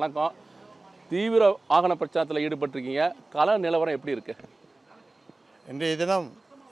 வணக்கம். தீவிர வாகன பிரச்சாரத்தில் ஈடுபட்டிருக்கீங்க. கள நிலவரம் எப்படி இருக்கு? இன்றைய தினம்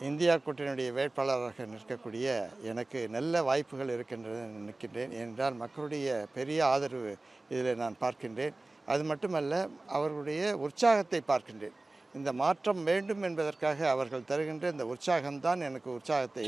இந்தியா கூட்டணியுடைய வேட்பாளராக நிற்கக்கூடிய எனக்கு நல்ல வாய்ப்புகள் இருக்கின்றன நிற்கின்றேன் என்றால் மக்களுடைய பெரிய ஆதரவு இதில் நான் பார்க்கின்றேன். அது மட்டுமல்ல அவர்களுடைய உற்சாகத்தை பார்க்கின்றேன். இந்த மாற்றம் வேண்டும் என்பதற்காக அவர்கள் தருகின்ற இந்த உற்சாகம்தான் எனக்கு உற்சாகத்தை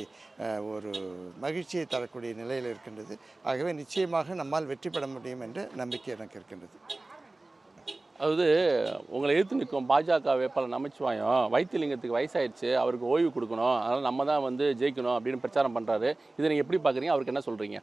ஒரு மகிழ்ச்சியை தரக்கூடிய நிலையில் இருக்கின்றது. ஆகவே நிச்சயமாக நம்மால் வெற்றி பெற முடியும் என்ற நம்பிக்கை எனக்கு இருக்கின்றது. அதாவது உங்களை எதிர்த்து நிற்கும் பாஜக வேட்பாளர் நமச்சிவாயம் வைத்தியலிங்கத்துக்கு வயசாயிடுச்சு அவருக்கு ஓய்வு கொடுக்கணும் அதனால் நம்ம தான் வந்து ஜெயிக்கணும் அப்படின்னு பிரச்சாரம் பண்ணுறாரு இதை நீங்கள் எப்படி பார்க்குறீங்க? அவருக்கு என்ன சொல்கிறீங்க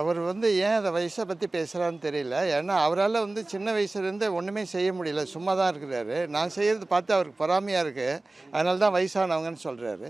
அவர் வந்து ஏன் அதை வயசை பற்றி பேசுகிறான்னு தெரியல. ஏன்னா அவரால் வந்து சின்ன வயசுலேருந்து ஒன்றுமே செய்ய முடியல. சும்மா தான் இருக்கிறாரு. நான் செய்கிறது பார்த்து அவருக்கு பொறாமையாக இருக்குது அதனால தான் வயசானவங்கன்னு சொல்கிறாரு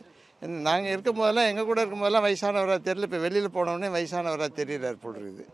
நாங்கள் இருக்கும் போதெல்லாம் எங்கள் கூட இருக்கும் போதெல்லாம் வயசானவராக தெரியல. இப்போ வெளியில் போனோடனே வயசானவராக தெரியிறார் போல் இருக்குது.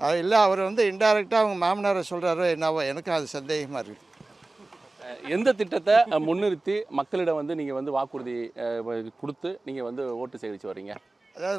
அது இல்லை அவர் வந்து இன்டைரக்டாக அவங்க மாமனாரை சொல்கிறாரோ என்னவோ எனக்கும் அது சந்தேகமாக இருக்குது எந்த திட்டத்தை முன்னிறுத்தி மக்களிடம் வந்து நீங்கள் வந்து வாக்குறுதி கொடுத்து நீங்கள் வந்து ஓட்டு சேகரித்து வர்றீங்க? அதாவது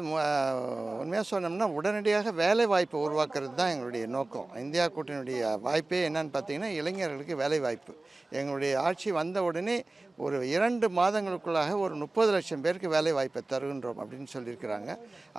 உண்மையாக சொன்னோம்னா உடனடியாக வேலை வாய்ப்பு உருவாக்குறது தான் எங்களுடைய நோக்கம். இந்தியா கூட்டணியுடைய வாய்ப்பே என்னன்னு பார்த்தீங்கன்னா இளைஞர்களுக்கு வேலை வாய்ப்பு எங்களுடைய ஆட்சி வந்த உடனே ஒரு இரண்டு மாதங்களுக்குள்ளாக ஒரு முப்பது லட்சம் பேருக்கு வேலை வாய்ப்பை தருகின்றோம் அப்படின்னு சொல்லியிருக்கிறாங்க.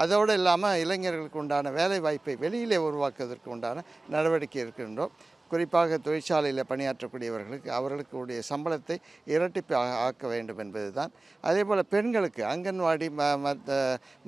அதோடு இல்லாமல் இளைஞர்களுக்கு உண்டான வேலை வாய்ப்பை வெளியிலே உருவாக்குவதற்கு உண்டான நடவடிக்கை இருக்கின்றோம். குறிப்பாக தொழிற்சாலையில் பணியாற்றக்கூடியவர்களுக்கு அவர்களுக்கு உடைய சம்பளத்தை இரட்டிப்பு ஆக்க வேண்டும் என்பதுதான். அதே போல் பெண்களுக்கு அங்கன்வாடி ம மத்த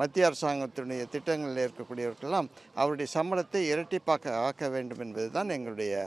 மத்திய அரசாங்கத்தினுடைய திட்டங்களில் இருக்கக்கூடியவர்களெல்லாம் அவருடைய சம்பளத்தை இரட்டிப்பாக்க ஆக்க வேண்டும் என்பதுதான் எங்களுடைய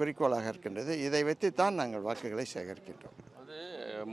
குறிக்கோளாக இருக்கின்றது. இதை வைத்துத்தான் நாங்கள் வாக்குகளை சேகரிக்கின்றோம்.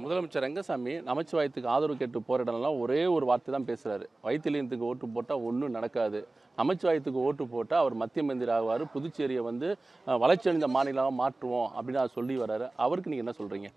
முதலமைச்சர் ரங்கசாமி நமச்சிவாயத்துக்கு ஆதரவு கேட்டு போராடலாம் இடம்லாம் ஒரே ஒரு வார்த்தை தான் பேசுகிறாரு வைத்தியலிங்கத்துக்கு ஓட்டு போட்டால் ஒன்றும் நடக்காது. நமச்சிவாயத்துக்கு ஓட்டு போட்டால் அவர் மத்திய மந்திரி ஆகுவார் புதுச்சேரியை வந்து வளர்ச்சி வளர்ச்சியடைந்த மாநிலமாக மாற்றுவோம் அப்படின்னு அவர் சொல்லி வர்றாரு. அவருக்கு நீங்கள் என்ன சொல்கிறீங்க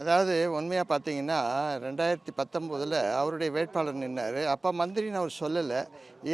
அதாவது உண்மையாக பார்த்தீங்கன்னா ரெண்டாயிரத்தி பத்தொம்போதில் அவருடைய வேட்பாளர் நின்னார். அப்போ மந்திரின்னு அவர் சொல்லலை.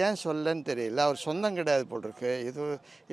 ஏன் சொல்லன்னு தெரியல. அவர் சொந்தம் கிடையாது போல் இருக்கு இது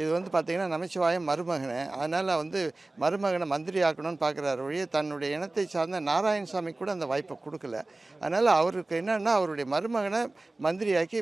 இது வந்து பார்த்திங்கன்னா நமச்சிவாயம் மருமகனை. அதனால் வந்து மருமகனை மந்திரி ஆக்கணும்னு பார்க்குறாரு வழியே தன்னுடைய இனத்தை சார்ந்த நாராயணசாமி கூட அந்த வாய்ப்பை கொடுக்கல. அதனால் அவருக்கு என்னென்னா அவருடைய மருமகனை மந்திரியாக்கி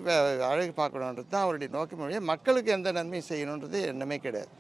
அழகு பார்க்கணுன்றது தான் அவருடைய நோக்கம் மக்களுக்கு எந்த நன்மையும் செய்யணுன்றது எண்ணமே கிடையாது.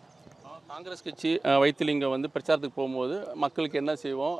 காங்கிரஸ் கட்சி அஹ், வைத்திலிங்கம் வந்து பிரச்சாரத்துக்கு போகும்போது மக்களுக்கு என்ன செய்வோம்?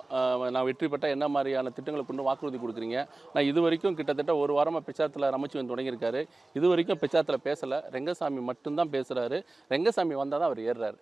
நான் வெற்றி பெற்றால் என்ன மாதிரியான திட்டங்களை கொண்டு வாக்குறுதி கொடுக்குறீங்க? நான் இது வரைக்கும் கிட்டத்தட்ட ஒரு வாரமாக பிரச்சாரத்தில் ரமச்சிவன் தொடங்கியிருக்காரு. இது வரைக்கும் பிரச்சாரத்தில் பேசலை. ரெங்கசாமி மட்டும்தான் பேசுகிறாரு ரெங்கசாமி வந்தால் தான் அவர் ஏறுறாரு.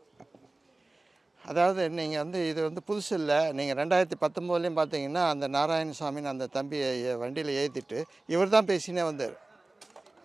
அதாவது நீங்கள் வந்து இது வந்து புதுசு இல்லை. நீங்கள் ரெண்டாயிரத்தி பத்தொம்போதுலேயும் பார்த்தீங்கன்னா அந்த நாராயணசாமின்னு அந்த தம்பியை வண்டியில் ஏற்றிட்டு இவர் தான் பேசினே வந்தார்.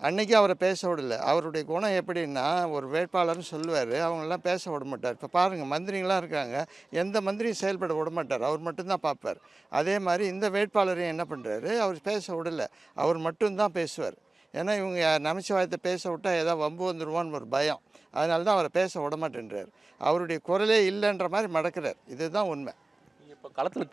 அன்னைக்கு அவரை பேச விடல. அவருடைய குணம் எப்படின்னா ஒரு வேட்பாளர்னு சொல்லுவார். அவங்களெலாம் பேச விட மாட்டார். இப்போ பாருங்கள் மந்திரிங்களாம் இருக்காங்க. எந்த மந்திரியும் செயல்பட விட மாட்டார். அவர் மட்டும்தான் பார்ப்பார். அதே மாதிரி இந்த வேட்பாளரையும் என்ன பண்ணுறாரு அவர் பேச விடல. அவர் மட்டும்தான் பேசுவார். ஏன்னா இவங்க நமச்சிவாயத்தை பேச விட்டால் ஏதாவது வம்பு வந்துடுவான்னு ஒரு பயம். அதனால தான் அவரை பேச விட மாட்டேன்றார். அவருடைய குரலே இல்லைன்ற மாதிரி மடக்கிறார். இதுதான் உண்மை. நீங்கள் இப்போ களத்தில்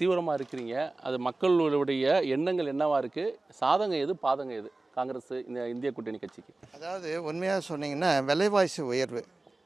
தீவிரமாக இருக்கிறீங்க. அது மக்களுடைய எண்ணங்கள் என்னவாக இருக்குது சாதகம் எது பாதகம் எது? காங்கிரஸ் இந்த இந்திய கூட்டணி கட்சிக்கு. அதாவது உண்மையாக சொன்னீங்கன்னா விலைவாசி உயர்வு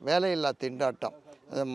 வேலையில்லா திண்டாட்டம்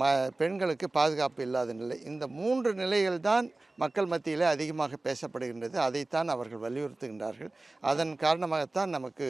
ம பெண்களுக்கு பாதுகாப்பு இல்லாத நிலை இந்த மூன்று நிலைகள் தான் மக்கள் மத்தியில் அதிகமாக பேசப்படுகின்றது. அதைத்தான் அவர்கள் வலியுறுத்துகின்றார்கள். அதன் காரணமாகத்தான் நமக்கு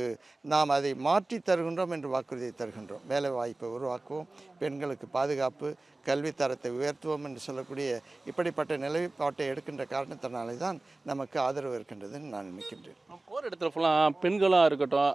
நாம் அதை மாற்றி தருகின்றோம் என்று வாக்குறுதியை தருகின்றோம். வேலை வாய்ப்பை உருவாக்குவோம் பெண்களுக்கு பாதுகாப்பு கல்வி தரத்தை உயர்த்துவோம் என்று சொல்லக்கூடிய இப்படிப்பட்ட நிலைப்பாட்டை எடுக்கின்ற காரணத்தினாலே தான் நமக்கு ஆதரவு இருக்கின்றதுன்னு நான் நினைக்கின்றேன். போகிற இடத்துல ஃபுல்லாக பெண்களாக இருக்கட்டும்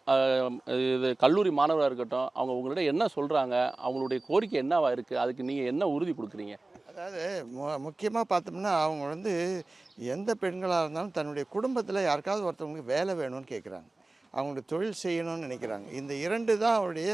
இது கல்லூரி மாணவராக இருக்கட்டும் அவங்க உங்கள்கிட்ட என்ன சொல்கிறாங்க அவங்களுடைய கோரிக்கை என்னவா இருக்குது அதுக்கு நீங்கள் என்ன உறுதி கொடுக்குறீங்க? அதாவது மு முக்கியமாக பார்த்தோம்னா அவங்க வந்து எந்த பெண்களாக இருந்தாலும் தன்னுடைய குடும்பத்தில் யாருக்காவது ஒருத்தவங்களுக்கு வேலை வேணும்னு கேட்குறாங்க அவங்களுக்கு தொழில் செய்யணும்னு நினைக்கிறாங்க. இந்த இரண்டு தான் அவருடைய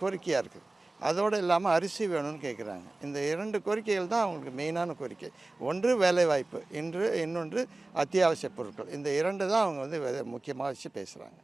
கோரிக்கையாக இருக்குது அதோடு இல்லாமல் அரிசி வேணும்னு கேட்குறாங்க. இந்த இரண்டு கோரிக்கைகள் தான் அவங்களுக்கு மெயினான கோரிக்கை. ஒன்று வேலைவாய்ப்பு இன்று இன்னொன்று அத்தியாவசிய பொருட்கள். இந்த இரண்டு தான் அவங்க வந்து முக்கியமாக வச்சு பேசுகிறாங்க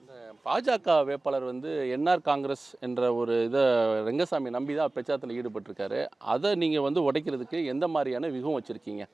இந்த பாஜக வேட்பாளர் வந்து என்ஆர் காங்கிரஸ் என்ற ஒரு இதை ரெங்கசாமி நம்பி தான் பிரச்சாரத்தில் ஈடுபட்டிருக்காரு. அதை நீங்கள் வந்து உடைக்கிறதுக்கு எந்த மாதிரியான விகம் வச்சுருக்கீங்க?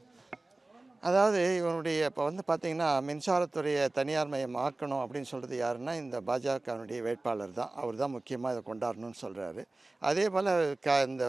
அதாவது இவனுடைய இப்போ வந்து பார்த்தீங்கன்னா மின்சாரத்துறையை தனியார் மயம் ஆக்கணும் அப்படின்னு சொல்கிறது யாருன்னா இந்த பாஜகவினுடைய வேட்பாளர் தான். அவர் தான் முக்கியமாக இதை கொண்டாடணும்னு சொல்கிறாரு அதே போல் க இந்த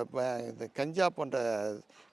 இது கஞ்சா போன்ற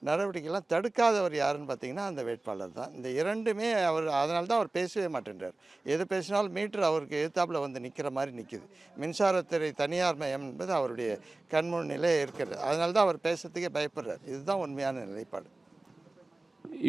நடவடிக்கைலாம் தடுக்காதவர் யாருன்னு பார்த்தீங்கன்னா அந்த வேட்பாளர் தான். இந்த இரண்டுமே அவர் அதனால தான் அவர் பேசவே மாட்டேன்றார். எது பேசினாலும் மீட்டர் அவருக்கு எழுத்தாப்பில் வந்து நிற்கிற மாதிரி நிற்கிது மின்சாரத்துறை தனியார் மயம் என்பது அவருடைய கண்முன்னிலே இருக்கிறது. அதனால தான் அவர் பேசுறதுக்கே பயப்படுறார். இதுதான் உண்மையான நிலைப்பாடு.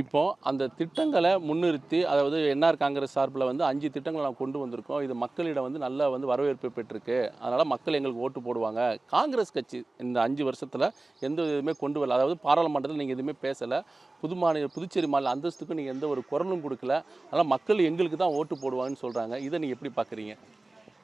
இப்போ அந்த திட்டங்களை முன்னிறுத்தி அதாவது என்ஆர் காங்கிரஸ் சார்பில் வந்து அஞ்சு திட்டங்களை நாம் கொண்டு வந்திருக்கோம். இது மக்களிடம் வந்து நல்ல வந்து வரவேற்பு பெற்றிருக்கு. அதனால் மக்கள் எங்களுக்கு ஓட்டு போடுவாங்க. காங்கிரஸ் கட்சி இந்த அஞ்சு வருஷத்தில் எந்த இதுவுமே கொண்டு வரல. அதாவது பாராளுமன்றத்தில் நீங்கள் எதுவுமே பேசலை. புது மாநில புதுச்சேரி மாநில அந்தஸ்துக்கு நீங்கள் எந்த ஒரு குரலும் கொடுக்கல. அதனால் மக்கள் எங்களுக்கு தான் ஓட்டு போடுவாங்கன்னு சொல்கிறாங்க இதை நீங்கள் எப்படி பார்க்குறீங்க?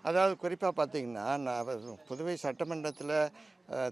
அதாவது குறிப்பாக பார்த்தீங்கன்னா நான் புதுவை சட்டமன்றத்தில்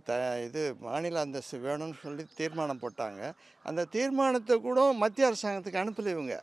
த இது மாநில அந்தஸ்து வேணும்னு சொல்லி தீர்மானம் போட்டாங்க. அந்த தீர்மானத்தை கூட மத்திய அரசாங்கத்துக்கு அனுப்பலை இவங்க.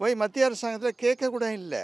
போய் மத்திய அரசாங்கத்தில் கேட்கக்கூட இல்லை.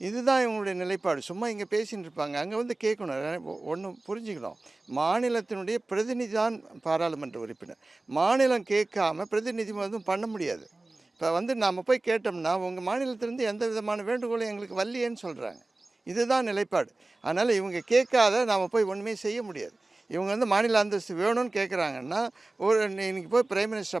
இதுதான் இவங்களுடைய நிலைப்பாடு. சும்மா இங்கே பேசின்னு இருப்பாங்க. அங்கே வந்து கேட்கணும். ஒன்று புரிஞ்சுக்கணும். மாநிலத்தினுடைய பிரதிநிதி தான் பாராளுமன்ற உறுப்பினர். மாநிலம் கேட்காம பிரதிநிதி எதுவும் பண்ண முடியாது. இப்போ வந்து நாம் போய் கேட்டோம்னா உங்கள் மாநிலத்திலேருந்து எந்த விதமான வேண்டுகோளும் எங்களுக்கு வரலையேன்னு சொல்கிறாங்க இதுதான் நிலைப்பாடு. அதனால் இவங்க கேட்காத நாம் போய் ஒன்றுமே செய்ய முடியாது. இவங்க வந்து மாநில அந்தஸ்து வேணும்னு கேட்குறாங்கன்னா ஒரு இன்னைக்கு போய் பிரைம் மினிஸ்டரை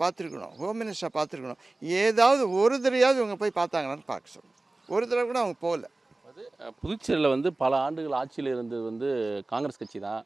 பார்த்துருக்கணும் ஹோம் மினிஸ்டரை பார்த்துருக்கணும் ஏதாவது ஒரு தடவையாவது இவங்க போய் பார்த்தாங்களான்னு பார்க்க சொல்லணும் ஒரு தடவை கூட அவங்க போகல. புதுச்சேரியில் வந்து பல ஆண்டுகள் ஆட்சியில் இருந்தது வந்து காங்கிரஸ் கட்சி தான்.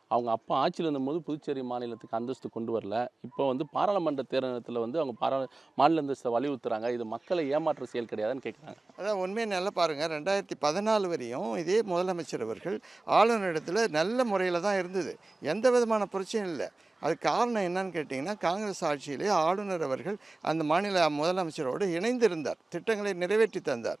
அவங்க அப்பா ஆட்சியில் இருந்தபோது புதுச்சேரி மாநிலத்துக்கு அந்தஸ்து கொண்டு வரல. இப்போ வந்து பாராளுமன்ற தேர்தலத்தில் வந்து அவங்க பாரா மாநில அந்தஸ்தை வலியுறுத்துறாங்க. இது மக்களை ஏமாற்ற செயல் கிடையாதுன்னு கேட்குறாங்க அதான் உண்மையை நல்லா பாருங்கள் ரெண்டாயிரத்தி பதினாலு வரையும் இதே முதலமைச்சர் அவர்கள் ஆளுநரிடத்தில் நல்ல முறையில் தான் இருந்தது. எந்த விதமான பிரச்சனையும் இல்லை. அது காரணம் என்னன்னு கேட்டிங்கன்னா காங்கிரஸ் ஆட்சியிலே ஆளுநர் அவர்கள் அந்த மாநில முதலமைச்சரோடு இணைந்திருந்தார். திட்டங்களை நிறைவேற்றி தந்தார்.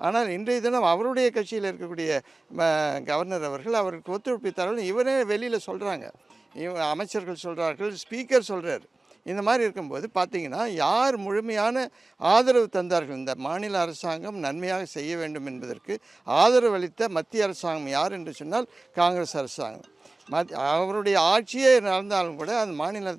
ஆனால் இன்றைய தினம் அவருடைய கட்சியில் இருக்கக்கூடிய ம, கவர்னர் அவர்கள் அவருக்கு ஒத்துழைப்பித்தார்கள் இவரே வெளியில் சொல்கிறாங்க இவ அமைச்சர்கள் சொல்கிறார்கள் ஸ்பீக்கர் சொல்கிறார் இந்த மாதிரி இருக்கும்போது பார்த்தீங்கன்னா யார் முழுமையான ஆதரவு தந்தார்கள்? இந்த மாநில அரசாங்கம் நன்மையாக செய்ய வேண்டும் என்பதற்கு ஆதரவு அளித்த மத்திய அரசாங்கம் யார் என்று சொன்னால் காங்கிரஸ் அரசாங்கம். மத் அவருடைய ஆட்சியே நடந்தாலும் கூட அந்த மாநில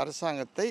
அரசாங்கத்தை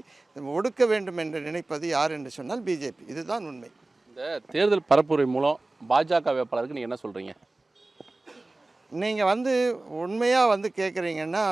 ஒடுக்க வேண்டும் என்று நினைப்பது யார் என்று சொன்னால் பிஜேபி. இதுதான் உண்மை. இந்த தேர்தல் பரப்புரை மூலம் பாஜக வேட்பாளருக்கு நீங்கள் என்ன சொல்கிறீங்க நீங்கள் வந்து உண்மையாக வந்து கேட்குறீங்கன்னா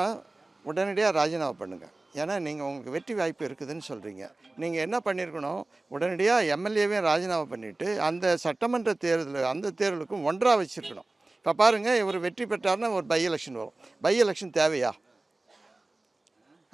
உடனடியாக ராஜினாமா பண்ணுங்கள் ஏன்னா நீங்கள் உங்களுக்கு வெற்றி வாய்ப்பு இருக்குதுன்னு சொல்கிறீங்க நீங்கள் என்ன பண்ணியிருக்கணும் உடனடியாக எம்எல்ஏவையும் ராஜினாமா பண்ணிவிட்டு அந்த சட்டமன்ற தேர்தல் அந்த தேர்தலுக்கும் ஒன்றாக வச்சுருக்கணும். இப்போ பாருங்கள் இவர் வெற்றி பெற்றாருன்னா ஒரு பை எலெக்ஷன் வரும். பை எலெக்ஷன் தேவையா?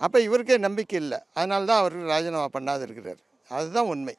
அப்போ இவருக்கே நம்பிக்கை இல்லை. அதனால தான் அவர் ராஜினாமா பண்ணாது இருக்கிறார் அதுதான் உண்மை.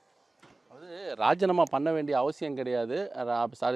ராஜினாமா பண்ண வேண்டிய அவசியம் கிடையாது.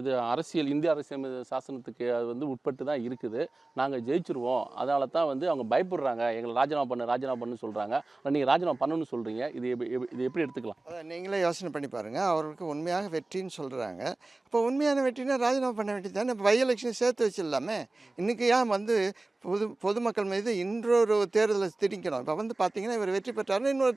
இது அரசியல் இந்திய அரசியல் சாசனத்துக்கு அது வந்து உட்பட்டு தான் இருக்குது. நாங்கள் ஜெயிச்சிருவோம். அதனால தான் வந்து அவங்க பயப்படுறாங்க. எங்களை ராஜினாமா பண்ணு ராஜினாமா பண்ணு சொல்கிறாங்க ஆனால் நீங்கள் ராஜினாமா பண்ணணும்னு சொல்கிறீங்க இது இது எப்படி எடுத்துக்கலாம்? அதை நீங்களே யோசனை பண்ணி பாருங்கள் அவருக்கு உண்மையாக வெற்றின்னு சொல்கிறாங்க இப்போ உண்மையான வெற்றினா ராஜினாமா பண்ண வேண்டியது தானே? பை எலெக்ஷன் சேர்த்து வச்சிடலாமே. இன்றைக்கி ஏன் வந்து பொது பொதுமக்கள் மீது இன்னொரு தேர்தலை திணிக்கணும். இப்போ வந்து பார்த்தீங்கன்னா இவர் வெற்றி பெற்றாருன்னா இன்னொரு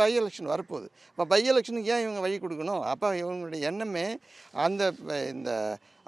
பை எலெக்ஷன் வரப்போகுது. இப்போ பை எலெக்ஷனுக்கு ஏன் இவங்க வழி கொடுக்கணும்? அப்போ இவங்களுடைய எண்ணமே அந்த இந்த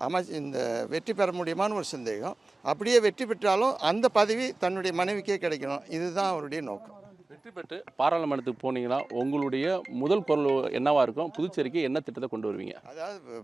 அமைச்சு இந்த வெற்றி பெற முடியுமான்னு ஒரு சந்தேகம். அப்படியே வெற்றி பெற்றாலும் அந்த பதவி தன்னுடைய மனைவிக்கே கிடைக்கணும். இதுதான் அவருடைய நோக்கம். வெற்றி பெற்று பாராளுமன்றத்துக்கு போனீங்கன்னா உங்களுடைய முதல் பொருள் என்னவா இருக்கும்? புதுச்சேரிக்கு என்ன திட்டத்தை கொண்டு வருவீங்க? அதாவது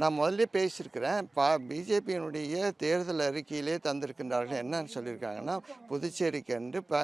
நான் முதல்ல பேசியிருக்கிறேன். பா பிஜேபியினுடைய தேர்தல் அறிக்கையிலே தந்திருக்கின்றார்கள். என்னன்னு சொல்லியிருக்காங்கன்னா புதுச்சேரிக்கு என்று ப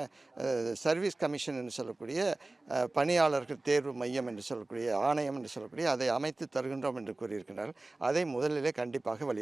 சர்வீஸ் கமிஷன் என்று சொல்லக்கூடிய பணியாளர்கள் தேர்வு மையம் என்று சொல்லக்கூடிய ஆணையம் என்று சொல்லக்கூடிய அதை அமைத்து தருகின்றோம் என்று கூறியிருக்கிறார்கள் அதை முதலிலே கண்டிப்பாக வலியுறுத்தி